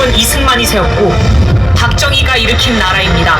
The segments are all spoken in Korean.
대한민국은 이승만이 세웠고 박정희가 일으킨 나라입니다.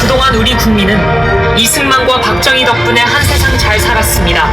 그동안 우리 국민은 이승만과 박정희 덕분에 한 세상 잘 살았습니다.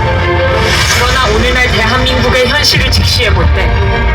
그러나 오늘날 대한민국의 현실을 직시해 볼 때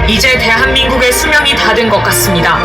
이제 대한민국의 수명이 다 된 것 같습니다.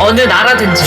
어느 나라든지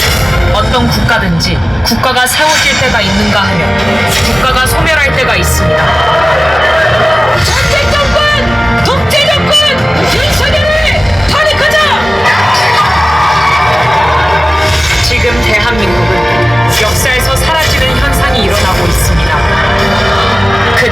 어떤 국가든지 국가가 세워질 때가 있는가 하면 국가가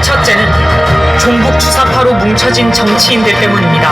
첫째는 종북 주사파로 뭉쳐진 정치인들 때문입니다.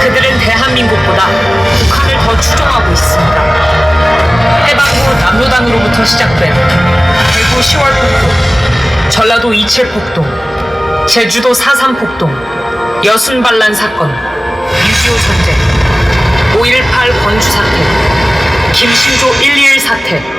그들은 대한민국보다 북한을 더 추종하고 있습니다. 해방 후 남로당으로부터 시작된 대구 10월 폭동, 전라도 27 폭동, 제주도 4.3 폭동, 여순 반란 사건, 6.25 전쟁, 5.18 권주 사태, 김신조 121 사태,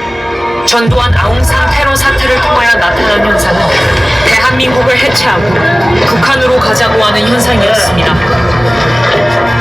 전두환 아웅산 테러 사태를 통하여 나타난 현상은 대한민국을 해체하고 북한으로 가자고 하는 현상이었습니다.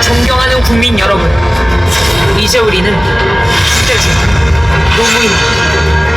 존경하는 국민 여러분, 이제 우리는 주대중, 노무현,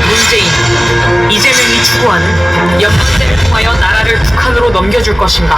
문재인, 이재명이 추구하는 연방제를 통하여 나라를 북한으로 넘겨줄 것인가?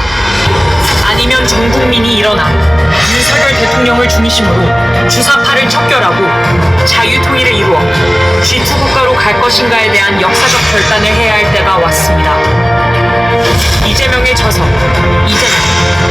아니면 전 국민이 일어나 윤석열 대통령을 중심으로 주사파를 척결하고 자유 통일을 이루어 G2 국가로 갈 것인가에 대한 역사적 결단을 해야 할 때가 왔습니다. 이재명의 저서 이재명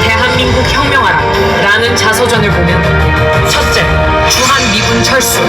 대한민국 혁명하라 라는 자서전을 보면 첫째 주한 미군 철수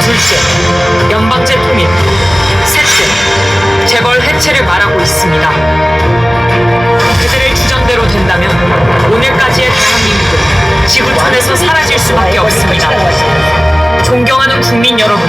둘째 연방제 통일 셋째 재벌 해체를 말하고 있습니다. 그들의 주장대로 된다면 오늘까지의 대한민국은 지구촌에서 사라질 수밖에 없습니다. 존경하는 국민 여러분,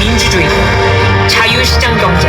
민주주의, 자유시장 경제,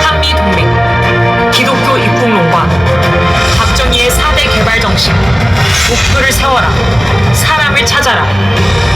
한미 동맹, 기독교 입국론과 박정희의 4대 개발 정신, 목표를 세워라, 사람을 찾아라,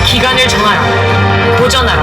기간을 정하라, 도전하라,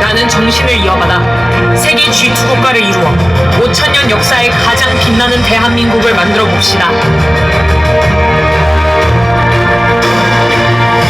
라는 정신을 이어받아 세계 G2 국가를 이루어 5천년 역사의 가장 빛나는 대한민국을 만들어 봅시다.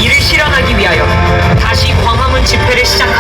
이를 실현하기 위하여 다시 광화문 집회를 시작하겠습니다.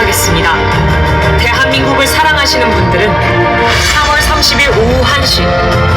대한민국을 사랑하시는 분들은 4월 30일 오후 1시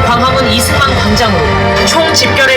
광화문 이승만 광장으로 총 집결해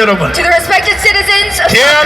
여러분, To the respected citizens of 대한